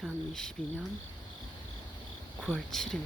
2022년 9월 7일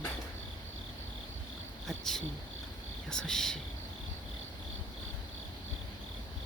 아침 6시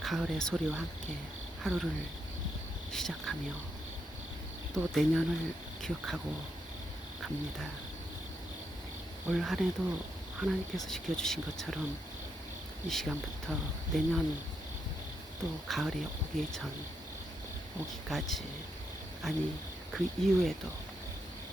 가을의 소리와 함께 하루를 시작하며 또 내년을 기억하고 갑니다. 올 한 해도 하나님께서 지켜주신 것처럼 이 시간부터 내년 또 가을이 오기 전 오기까지 아니 그 이후에도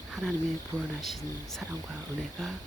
하나님의 부원하신 사랑과 은혜가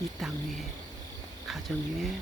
이 땅 위에 가정 위에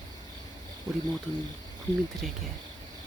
우리 모든 국민들에게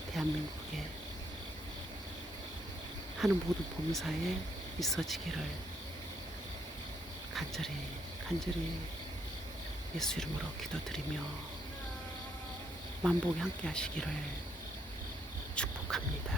대한민국에 하는 모든 봉사에 있어지기를 간절히 간절히 예수 이름으로 기도드리며 만복이 함께 하시기를 축복합니다.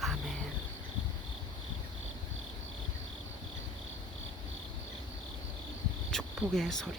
아멘. 축복의 소리.